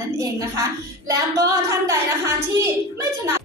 นั่นเองนะคะ แล้วก็ท่านใดนะคะที่ไม่ถนัด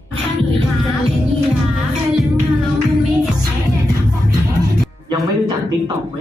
ยังไม่รู้จัก t ิ k t o k ไหม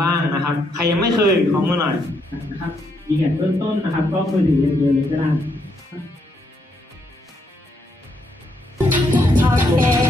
บ้างนะครับ ใครยังไม่เคยคอมมาหน่อยนะครับยิงแอดเบื้องต้นนะครับ ก็มือถืออย่างเดียวเลยก็ได้โอเค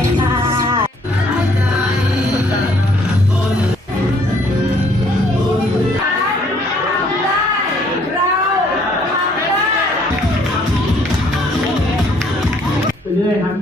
เรื่อยครับ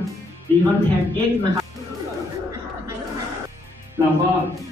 d c o n t a c t X นะครับ เราก็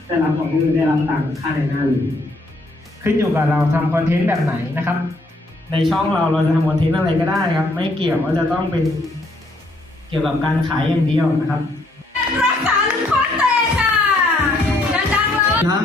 ได้รับของมือได้รับตังค่าในหน้าเลยขึ้นอยู่กับเราทำคอนเทนต์แบบไหนนะครับ ในช่องเราเราจะทำคอนเทนต์อะไรก็ได้ครับ ไม่เกี่ยวว่าจะต้องเป็นเกี่ยวกับการขายอย่างเดียวนะครับรักษาหรือโคตรเตะค่ะดังๆเลยทั้ง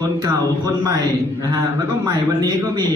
คนเก่าคนใหม่นะฮะแล้วก็ใหม่วันนี้ก็มี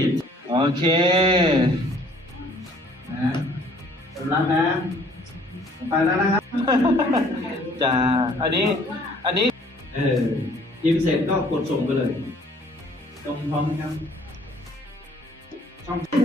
โอเคนะ สำรับนะผมไปแล้วนะครับจะอันนี้ อันนี้ เออยิ้มเสร็จก็กดส่งไปเลยตรงพร้อมครับ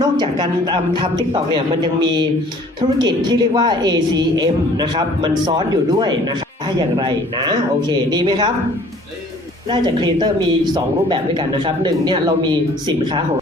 นอกจากการทำทำ TikTok เนี่ย มันยังมีธุรกิจที่เรียกว่า ACM นะครับ มันซ้อนอยู่ด้วยนะครับถ้าอย่างไรนะ โอเค ดีไหมครับได้จากครีเอเตอร์มี 2 รูปแบบด้วยกันนะครับหนึ่งเนี่ย เรามีสินค้าของ